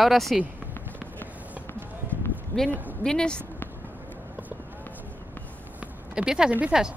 Ahora sí. Bien, vienes. Empiezas, empiezas.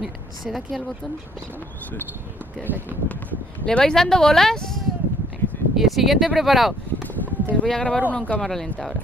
Mira, ¿Se da aquí al botón? Sí. Quédate aquí. ¿Le vais dando bolas? Y el siguiente preparado. Entonces voy a grabar uno en cámara lenta ahora.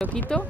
Lo quito.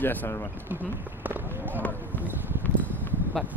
Ya está normal. Vale.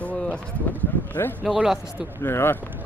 Luego lo haces tú, ¿vale? ¿Eh? Luego lo haces tú.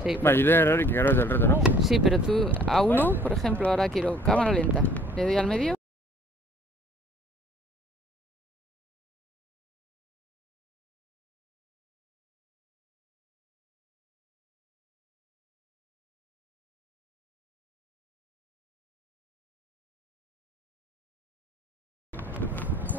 Sí. Vale, yo le error y que grabes del reto, ¿no? Sí, pero tú a uno, por ejemplo, ahora quiero cámara lenta. Le doy al medio.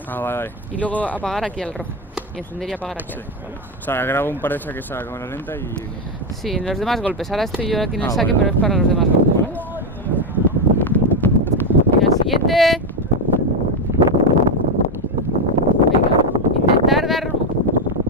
Ah, vale, vale. Y luego apagar aquí al rojo. Y encender y apagar aquí al rojo. ¿vale? O sea, grabo un par de saques a cámara lenta y. Sí, en los demás golpes. Ahora estoy yo aquí en el Ah, saque, vale. pero es para los demás golpes, ¿vale? Venga, el siguiente. Venga, intentar dar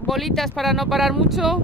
bolitas para no parar mucho.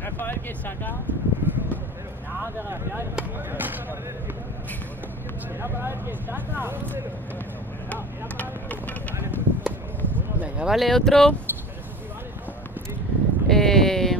Rafael saca. Era para ver quién saca. Era para ver quién saca. Venga, vale, otro. Eh,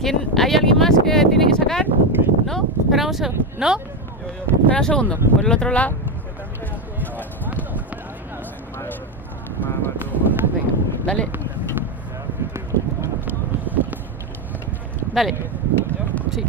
¿quién, ¿Hay alguien más que tiene que sacar? ¿No? Espera un segundo. ¿No? Espera un segundo. Por el otro lado. Venga, dale. Dale. Sí.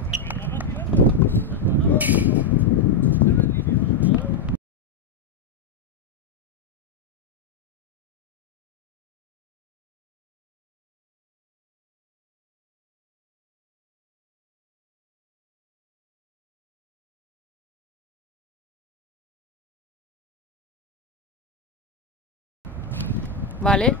Vale.